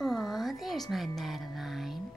Aw, there's my Madeline.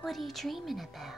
What are you dreaming about?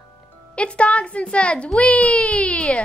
It's Dogs and Suds. Wee!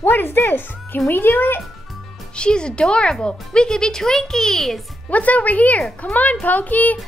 What is this? Can we do it? She's adorable. We could be Twinkies. What's over here? Come on, Pokey.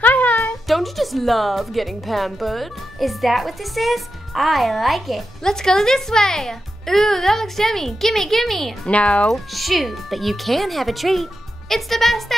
Hi, hi. Don't you just love getting pampered? Is that what this is? I like it. Let's go this way. Ooh, that looks yummy. Gimme, gimme. No, Shoot. but you can have a treat. It's the best